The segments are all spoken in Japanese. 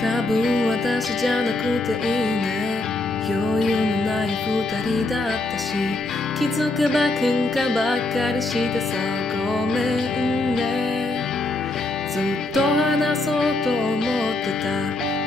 多分私じゃなくていいね。余裕のない二人だったし気づけば喧嘩ばっかりしてさごめんね。ずっと話そうと思ってた。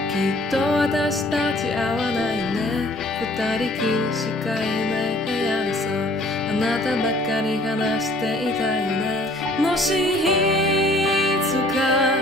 きっと私たち合わないね。二人きりしかいない部屋でさあなたばっかり話していたよね。もしいつか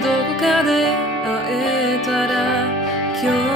どこかでたら今日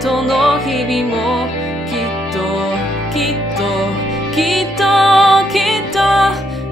君との日々もきっときっときっときっと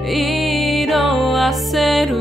色あせる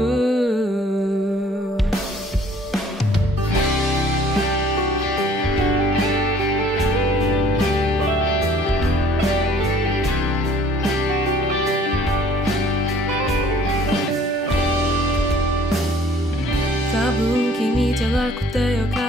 多分君じゃなくてよかった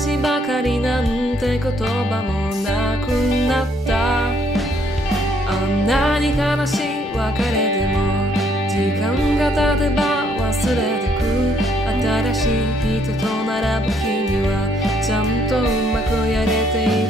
私ばかりなんて言葉もなくなった。あんなに悲しい別れでも時間が経てば忘れてく。新しい人と並ぶ日にはちゃんとうまくやれている。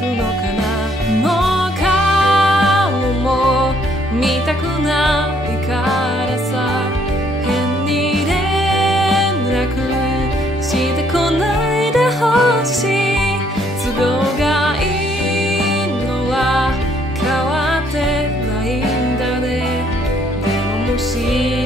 も無視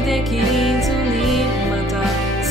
できずにまた少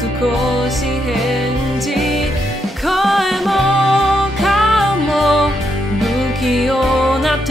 し返事声も顔も不器用なと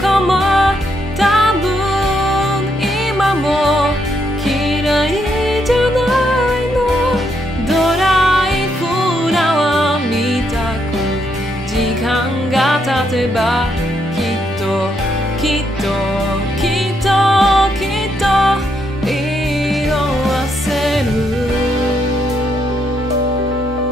こも。多分今も嫌いじゃないの。ドライフラワーみたく。時間が経てばきっときっと。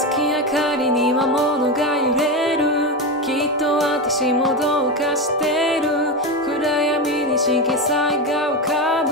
月明かりには物が揺れる。きっと私もどうかしてる。暗闇に色彩が浮かぶ。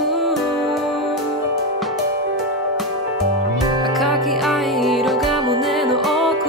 赤き藍色が胸の奥。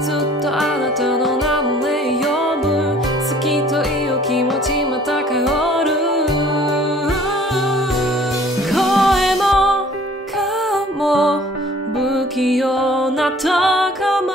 ずっとあなたの名前なたかも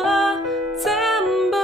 全部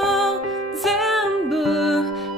全部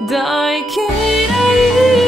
大嫌い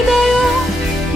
だよ。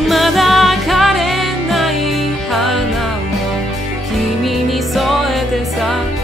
まだ枯れない花を君に添えてさ。